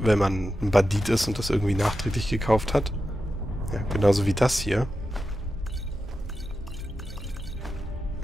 wenn man ein Bandit ist und das irgendwie nachträglich gekauft hat. Ja, genauso wie das hier.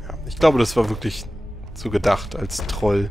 Ja, ich glaube, das war wirklich so gedacht als Troll.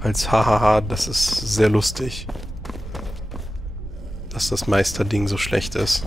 Als Hahaha, das ist sehr lustig. Dass das Meisterding so schlecht ist.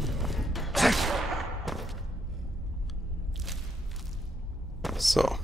So.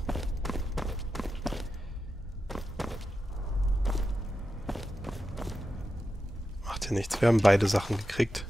Macht ja nichts. Wir haben beide Sachen gekriegt.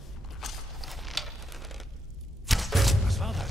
Was war das?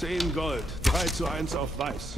10 Gold, 3 zu 1 auf Weiß.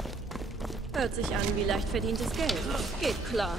Hört sich an wie leicht verdientes Geld. Geht klar.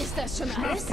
Ist das schon alles?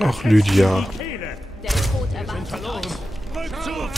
Ach, Lydia. Der Tod erwartet euch. Rückzug!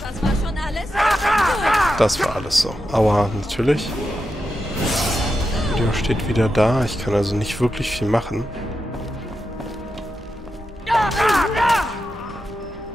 Das war schon alles? Das war alles so. Aua, natürlich. Lydia steht wieder da. Ich kann also nicht wirklich viel machen.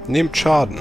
Nehmt Schaden.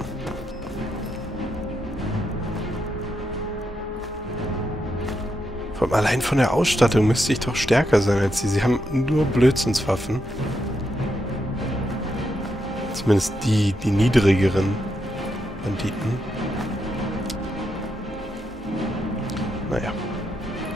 Vor allem allein von der Ausstattung müsste ich doch stärker sein als sie. Sie haben nur Blödsinnswaffen. Zumindest die, die niedrigeren Banditen. Naja.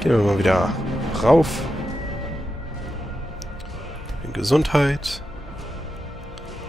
Gehen wir mal wieder rauf. In Gesundheit.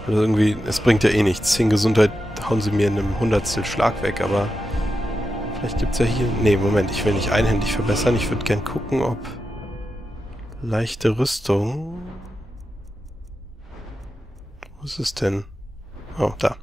Also irgendwie, es bringt ja eh nichts. In Gesundheit hauen sie mir in einem Hundertstel Schlag weg, aber vielleicht gibt es ja hier... Nee, Moment, ich will nicht einhändig verbessern. Ich würde gern gucken, ob leichte Rüstung... Wo ist es denn? Oh, da.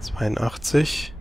82.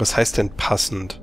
Was heißt denn passend?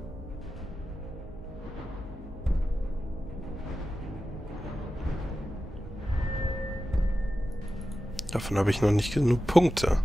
Davon habe ich noch nicht genug Punkte.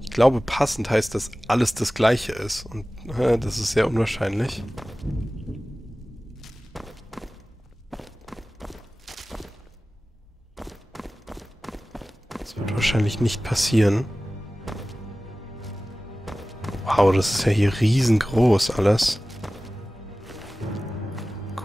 Ich glaube, passend heißt, dass alles das gleiche ist. Und äh, das ist sehr unwahrscheinlich. Das wird wahrscheinlich nicht passieren. Wow, das ist ja hier riesengroß alles.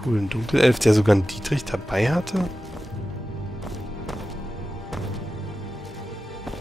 Cool, ein Dunkelelf, der sogar einen Dietrich dabei hatte.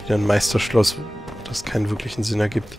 Wieder ein Meisterschloss, das keinen wirklichen Sinn ergibt.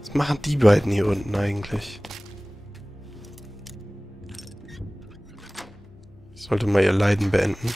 Was machen die beiden hier unten eigentlich? Ich sollte mal ihr Leiden beenden.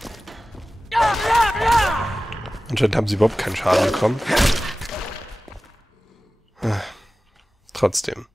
Anscheinend haben sie überhaupt keinen Schaden bekommen. Ah, Trotzdem.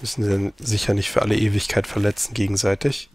Müssen sie sich ja nicht für alle Ewigkeit verletzen gegenseitig.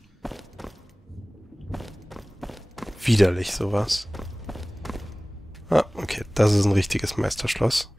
Widerlich sowas. Ah, okay. Das ist ein richtiges Meisterschloss.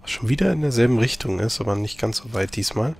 Was schon wieder in derselben Richtung ist, aber nicht ganz so weit diesmal.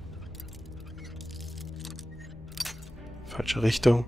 Falsche Richtung.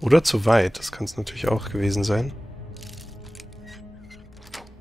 Oder zu weit. Das kann es natürlich auch gewesen sein.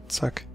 Zack.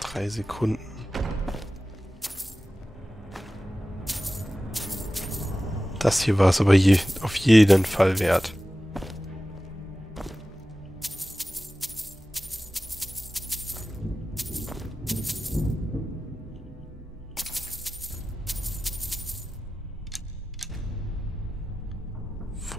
Drei Sekunden. Das hier war es aber je, auf jeden Fall wert.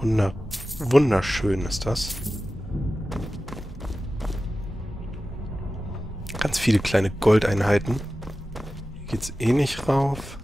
Wunder, wunderschön ist das. Ganz viele kleine Goldeinheiten. Hier geht's eh nicht rauf.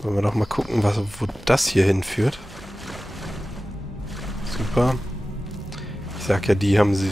Wollen wir doch mal gucken, was, wo das hier hinführt. Super. Ich sag ja, die haben sie,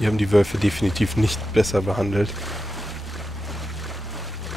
die haben die Wölfe definitiv nicht besser behandelt.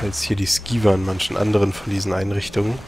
Als hier die Skiver in manchen anderen von diesen Einrichtungen.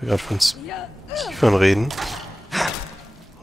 Wir gerade von Skivern reden.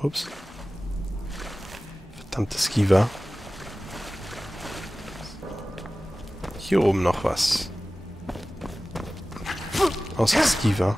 Ups. Verdammte Skiver. Hier oben noch was. Außer Skiva.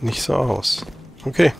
Nicht so aus. Okay.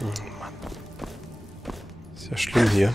Oh Mann. Ist ja schlimm hier.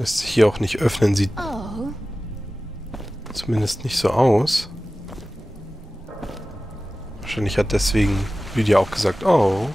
Lässt sich hier auch nicht öffnen. Sieht Oh, zumindest nicht so aus. Wahrscheinlich hat deswegen Lydia auch gesagt, oh.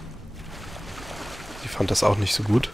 Sie fand das auch nicht so gut.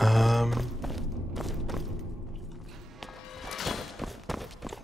Ähm.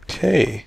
Okay.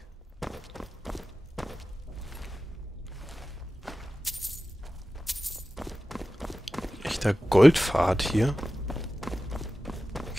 Echter Goldpfad hier.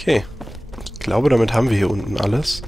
Okay. Ich glaube, damit haben wir hier unten alles.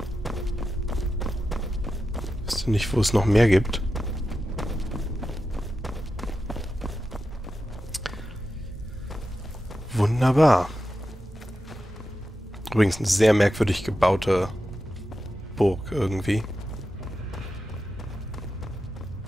Ich wüsste nicht, wo es noch mehr gibt. Wunderbar. Übrigens eine sehr merkwürdig gebaute Burg irgendwie.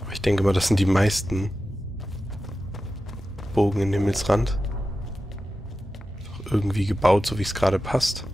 Aber ich denke mal, das sind die meisten Burgen in Himmelsrand. Irgendwie gebaut, so wie es gerade passt.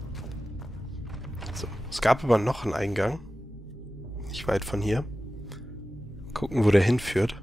So, es gab aber noch einen Eingang. Nicht weit von hier. Gucken, wo der hinführt.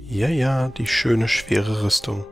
Ja, ja, die schöne, schwere Rüstung.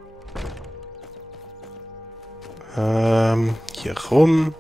Ähm, hier rum.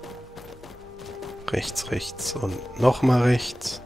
Rechts, rechts und nochmal rechts.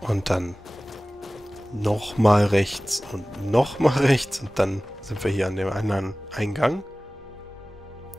Und dann nochmal rechts und nochmal rechts. Und dann sind wir hier an dem anderen Eingang.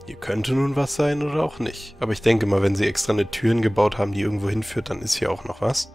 Hier könnte nun was sein oder auch nicht. Aber ich denke mal, wenn sie extra eine Türen gebaut haben, die irgendwo hinführt, dann ist hier auch noch was.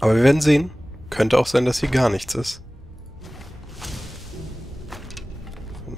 Aber wir werden sehen. Könnte auch sein, dass hier gar nichts ist.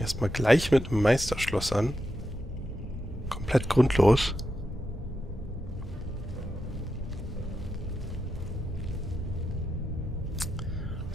Erstmal gleich mit einem Meisterschloss an. Komplett grundlos.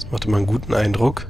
Das macht immer einen guten Eindruck.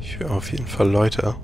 Ich höre auf jeden Fall Leute.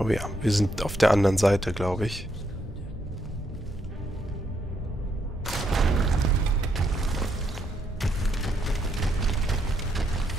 Oh ja, wir sind auf der anderen Seite, glaube ich.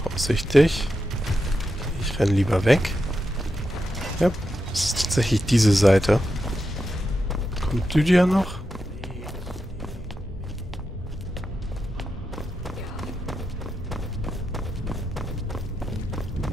Vorsichtig. Ich renne lieber weg. Ja, das ist tatsächlich diese Seite. Kommt Lydia noch?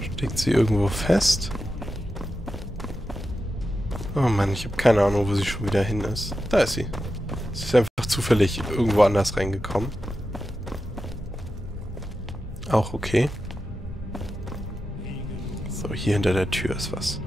Steckt sie irgendwo fest? Oh Mann, ich habe keine Ahnung, wo sie schon wieder hin ist. Da ist sie. Sie ist einfach zufällig irgendwo anders reingekommen. Auch okay. So, hier hinter der Tür ist was.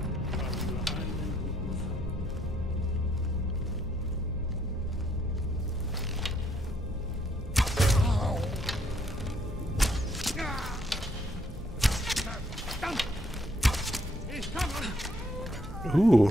Uh,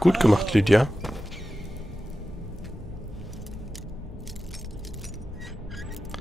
gut gemacht, Lydia.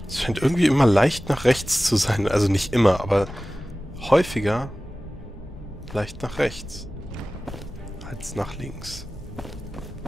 Es scheint irgendwie immer leicht nach rechts zu sein. Also nicht immer, aber häufiger leicht nach rechts. Als nach links.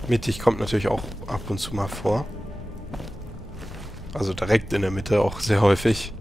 Mittig kommt natürlich auch ab und zu mal vor. Also direkt in der Mitte auch sehr häufig.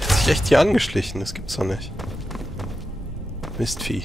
Hat sich echt hier angeschlichen, das gibt's doch nicht. Mistvieh.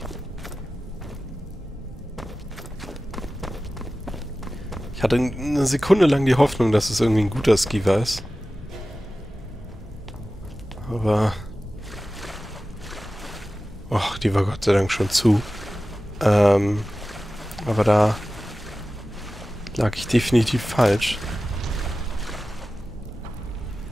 Ich hatte eine Sekunde lang die Hoffnung, dass es irgendwie ein guter Skiva ist. Aber... Och, die war Gott sei Dank schon zu. Ähm, aber da lag ich definitiv falsch.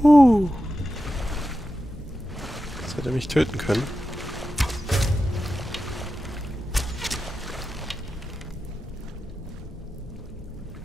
Puh. Jetzt hätte mich töten können.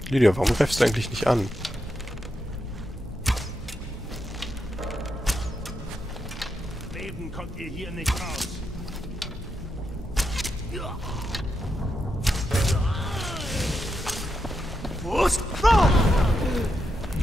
Lydia, warum greifst du eigentlich nicht an? Leben kommt ihr hier nicht raus.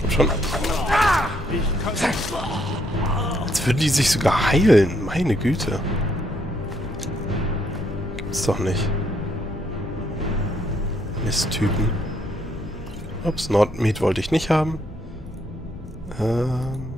Komm schon. Jetzt würden die sich sogar heilen. Meine Güte. gibt's doch nicht. Misttypen. Ups, Nordmeat wollte ich nicht haben. Ähm...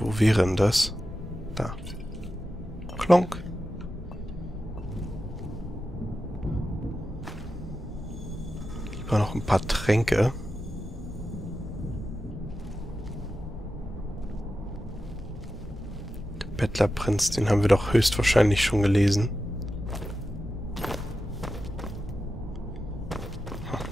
Wo wäre denn das? Da. Klonk. Lieber noch ein paar Tränke. Der Bettlerprinz, den haben wir doch höchstwahrscheinlich schon gelesen.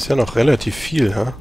Ist ja noch relativ viel, ha?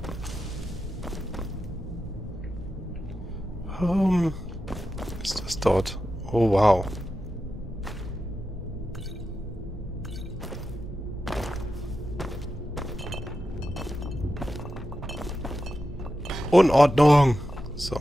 Warum ist das dort? Oh, wow. Unordnung! So.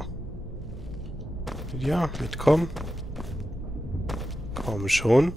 Ja, mitkommen. Komm schon.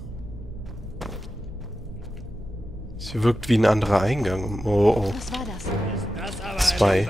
Sie wirkt wie ein anderer Eingang. Oh, oh. Das? Zwei.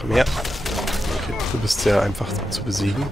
Komm her. Okay, du bist sehr einfach zu besiegen.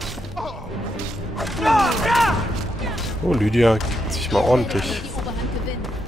Oh, Lydia gibt sich mal ordentlich.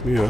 Mühe.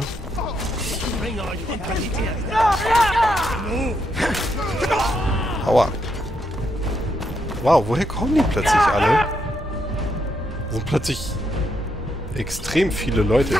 Aua. Wow, woher kommen die plötzlich alle? Da sind plötzlich extrem viele Leute.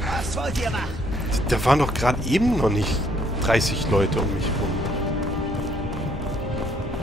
Was wollt ihr machen? Da waren doch gerade eben noch nicht 30 Leute um mich rum.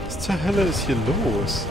Was zur Hölle ist hier los?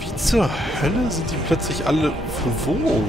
Wie zur Hölle sind die plötzlich alle von wo?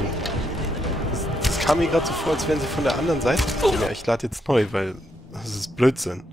Das, das kam mir gerade so vor, als wären sie von der anderen Seite. Ja, ich lade jetzt neu, weil das ist Blödsinn.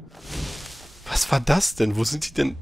Was war das denn? Wo sind die denn?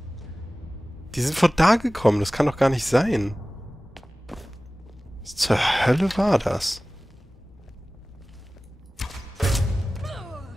Die sind von da gekommen. Das kann doch gar nicht sein. Was zur Hölle war das?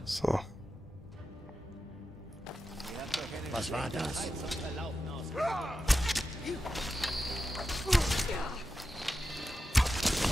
So. Was war das?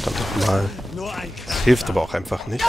Verdammt doch mal. Das hilft aber auch einfach nicht.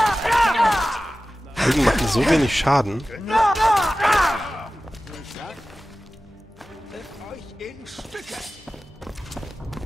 Helden machen so wenig Schaden. Euch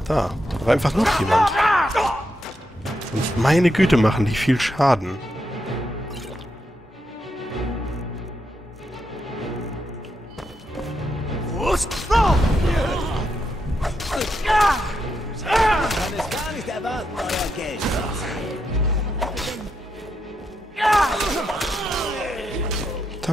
Da, da war einfach noch jemand. Und meine Güte machen die viel Schaden.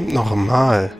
Verdammt nochmal.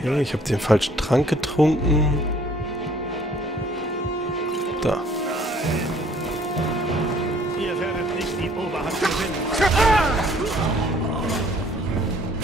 Okay, ich habe den falschen Trank getrunken. Da.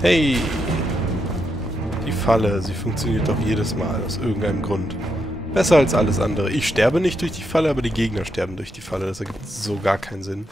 Hey! Die Falle, sie funktioniert doch jedes Mal, aus irgendeinem Grund. Besser als alles andere. Ich sterbe nicht durch die Falle, aber die Gegner sterben durch die Falle. Das ergibt so gar keinen Sinn.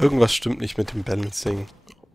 Irgendwas stimmt nicht mit dem Balancing.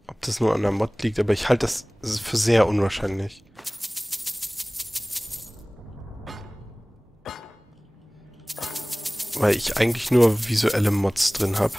Ob das nur an der Mod liegt, aber ich halte das für sehr unwahrscheinlich. Weil ich eigentlich nur visuelle Mods drin habe.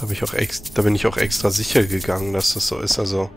Da, hab da bin ich auch extra sicher gegangen, dass das so ist. Also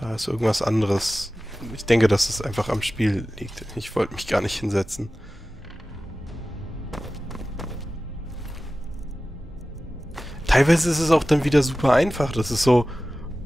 da ist irgendwas anderes. Ich denke, dass es einfach am Spiel liegt. Ich wollte mich gar nicht hinsetzen. Teilweise ist es auch dann wieder super einfach. Das ist so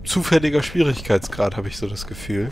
zufälliger Schwierigkeitsgrad, habe ich so das Gefühl.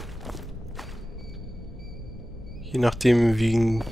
Je nachdem, wie,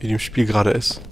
wie dem Spiel gerade ist.